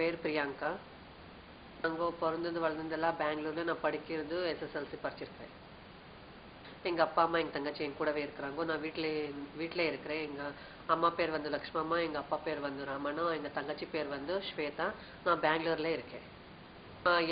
பேர் பிரியங்கா. அங்கே பிறந்தது வளர்ந்ததெல்லாம் பெங்களூர்ல நான் படிக்கிறது எஸ்எஸ்எல்சி படிச்சிருக்கேன் எங்கள் அப்பா அம்மா எங்கள் தங்கச்சி என் கூடவே இருக்கிறாங்க. நான் வீட்டிலே வீட்டிலே இருக்கிறேன். எங்கள் அம்மா பேர் வந்து லக்ஷ்மம்மா எங்கள் அப்பா பேர் வந்து ராமனா எங்கள் தங்கச்சி பேர் வந்து ஸ்வேதா. நான் பெங்களூர்ல இருக்கேன்.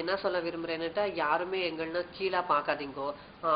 என்ன சொல்ல விரும்புகிறேன்னுட்டா யாருமே எங்கன்னா கீழே பார்க்காதீங்கோ.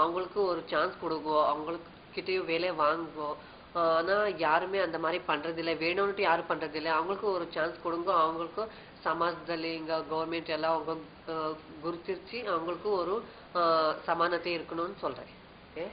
அவங்களுக்கு ஒரு சான்ஸ் கொடுங்கோ. அவங்களுக்கு கிட்டேயும் வேலை வாங்குவோம் ஆஹ் ஆனா யாருமே அந்த மாதிரி பண்றதில்லை வேணும்னுட்டு யாரும் பண்றதில்லை அவங்களுக்கு ஒரு சான்ஸ் கொடுங்க அவங்களுக்கு ಸಮಾಜದಲ್ಲಿ ಈಗ ಗೌರ್ಮೆಂಟ್ ಎಲ್ಲ அவங்க ஆஹ் குருத்திருச்சு அவங்களுக்கு ஒரு ஆஹ் சமானத்தை இருக்கணும்னு சொல்றேன் ஓகே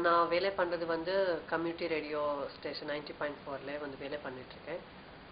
நான் வேலை பண்றது வந்து community radio station ninety point ஃபோர்ல வந்து வேலை பண்ணிட்டு இருக்கேன்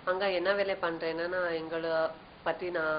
அங்க என்ன வேலை பண்றேன்னா நான் எங்களை பத்தி நான்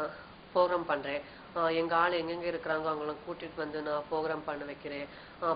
ப்ரோக்ராம் பண்றேன் ஆஹ் எங்க ஆள் எங்கெங்க இருக்கிறாங்க அவங்கள கூட்டிட்டு வந்து நான் ப்ரோக்ராம் பண்ண வைக்கிறேன்.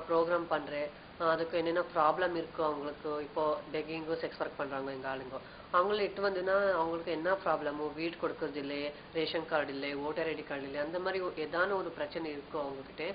ப்ரோக்ராம் பண்றேன். அதுக்கு என்னென்ன ப்ராப்ளம் இருக்கோ அவங்களுக்கு இப்போ பெக்கிங்கும் செக்ஸ் ஒர்க் பண்றாங்க எங்க ஆளுங்க. அவங்கள இட்டு வந்துன்னா அவங்களுக்கு என்ன ப்ராப்ளமோ வீடு கொடுக்கறது இல்லை ரேஷன் கார்டு இல்லை ஓட்டர் ஐடி கார்டு இல்லை அந்த மாதிரி ஏதான ஒரு பிரச்சனை இருக்கும் அவங்ககிட்ட.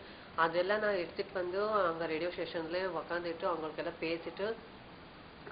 அதெல்லாம் நான் எடுத்துட்டு வந்து அங்க ரேடியோ ஸ்டேஷன்ல உக்காந்துட்டு அவங்களுக்கு எல்லாம் பேசிட்டு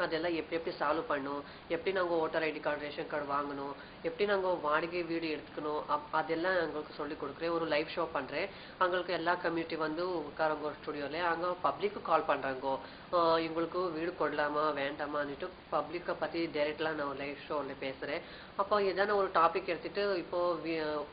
அதெல்லாம் எப்படி எப்படி சால்வ் பண்ணும் எப்படி நாங்கள் voter ID card ration card வாங்கணும்? எப்படி நாங்கள் வாடகை வீடு எடுத்துக்கணும்? அப்- அதெல்லாம் எங்களுக்கு சொல்லி கொடுக்குறேன். ஒரு லைவ் ஷோ பண்ணுறேன் அவங்களுக்கு எல்லா கம்யூனிட்டி வந்து உட்காரங்க ஒரு அங்கே பப்ளிக்கு கால் பண்ணுறாங்கோ ஆஹ் இவங்களுக்கு வீடு கொடலாமா வேண்டாமான்னுட்டு பப்ளிக்கை பற்றி டைரக்ட்லாம் நான் லைவ் ஷோவில் பேசுகிறேன் அப்போ எதான ஒரு டாபிக் எடுத்துகிட்டு இப்போது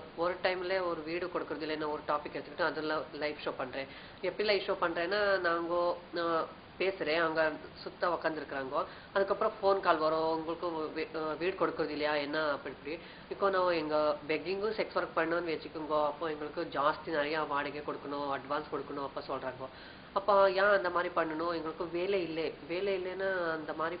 ஒரு டைமில் ஒரு வீடு கொடுக்குறது இல்லைன்னா ஒரு டாபிக் எடுத்துக்கிட்டு அதெல்லாம் லைவ் ஷோ பண்ணுறேன் எப்படி லைவ் ஷோ பண்ணுறேன்னா நாங்கள் பேசுகிறேன் அவங்க அங்க சுத்த உக்காந்துருக்குறாங்க. அதுக்கப்புறம் ஃபோன் கால் வரும். உங்களுக்கு வீ- வீடு கொடுக்குறது இல்லையா? என்ன? அப்படி இப்படி. இப்போ நான் எங்கள் பெக்கிங்கும் செக்ஸ் ஒர்க் பண்ணோன்னு வச்சுக்கோங்க. அப்போ எங்களுக்கு ஜாஸ்தி நிறையா வாடகை கொடுக்கணும். அட்வான்ஸ் கொடுக்கணும். அப்போ சொல்கிறாங்க அப்போ ஏன் அந்த மாதிரி பண்ணணும்? எங்களுக்கு வேலை இல்லை. வேலை இல்லைன்னா அந்த மாதிரி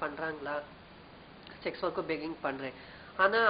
பண்ணுறாங்களா செக்ஸ் ஒர்க்கும் பெக்கிங் பண்ணுறேன் ஆனா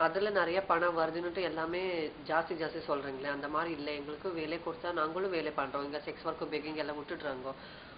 அதுல நிறைய பணம் வருதுன்னுட்டு எல்லாமே ஜாஸ்தி ஜாஸ்தி சொல்றீங்களே அந்த மாதிரி இல்லை. எங்களுக்கு வேலை கொடுத்தா நாங்களும் வேலை பண்றோம். இங்க செக்ஸ் ஒர்க்கு பெக்கிங் எல்லாம் விட்டுடுறாங்க.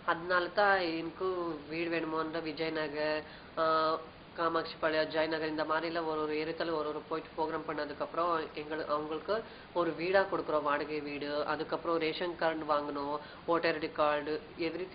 அதனால தான் எனக்கும் வீடு வேணுமோன்ற விஜயநகர் ஆஹ், காமாட்சி பாளையம் ஜெயநகர் இந்த மாதிரிலாம் ஒரு ஒரு ஏரியால ஒரு ஒரு போயிட்டு ப்ரோக்ராம் பண்ணதுக்கப்புறம் எங்களுக்கு அவங்களுக்கு ஒரு வீடா கொடுக்குறோம். வாடகை வீடு அதுக்கப்புறம் ரேஷன் கார்டு வாங்கணும் ஓட்டர் ஐடி கார்டு எவ்ரி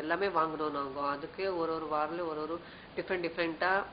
எல்லாமே வாங்கணும் நாங்கள் அதுக்கே ஒரு ஒரு வாரில் ஒரு ஒரு டிஃப்ரெண்ட் டிஃப்ரெண்ட்டாக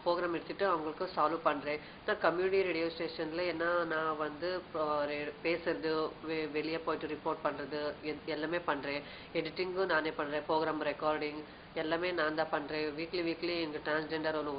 ப்ரோக்ராம் எடுத்துகிட்டு அவங்களுக்கு சால்வ் பண்ணுறேன் நான் கம்யூனிட்டி ரேடியோ ஸ்டேஷனில் என்ன நான் வந்து பேசுகிறது பேசுறது வெ- வெளியே போயிட்டு ரிப்போர்ட் பண்ணுறது எத்- எல்லாமே பண்ணுறேன் எடிட்டிங்கும் நானே பண்ணுறேன் ப்ரோக்ராம் ரெக்கார்டிங் எல்லாமே நான் தான் பண்ணுறேன் வீக்லி வீக்லி எங்கள் டிரான்ஸ்ஜெண்டர் ஒரு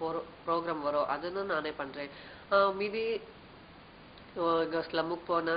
ஒரு ப்ரோக்ராம் வரும். அதுன்னு நானே பண்ணுறேன் மீதி ಈಗ ಸ್ಲಮ್ಗೆ போனா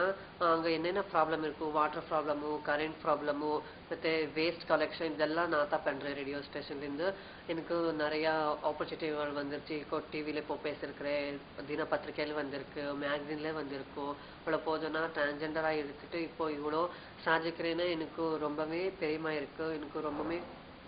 அங்க என்னென்ன ப்ராப்ளம் இருக்கும் வாட்டர் ப்ராப்ளமு கரண்ட் ப்ராப்ளமு ಮತ್ತೆ வேஸ்ட் கலெக்ஷன் இதெல்லாம் நான் தான் பண்றேன் ரேடியோ ஸ்டேஷன்லேருந்து எனக்கு நிறைய ஆப்பர்ச்சுனிட்டிகள் வந்துருச்சு இப்போ டிவியில் இப்போ பேசியிருக்கிறேன் தினப்பத்திரிக்கையில் வந்திருக்கு மேக்சின்ல வந்திருக்கும் இவ்வளோ போதும்னா டிரான்ஸ்ஜெண்டராக எடுத்துட்டு இப்போ இவ்வளோ சாதிக்கிறேன்னு எனக்கு ரொம்பவே பெருமையா இருக்கு எனக்கு ரொம்பவே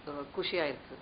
அஹ், குஷியா இருக்கு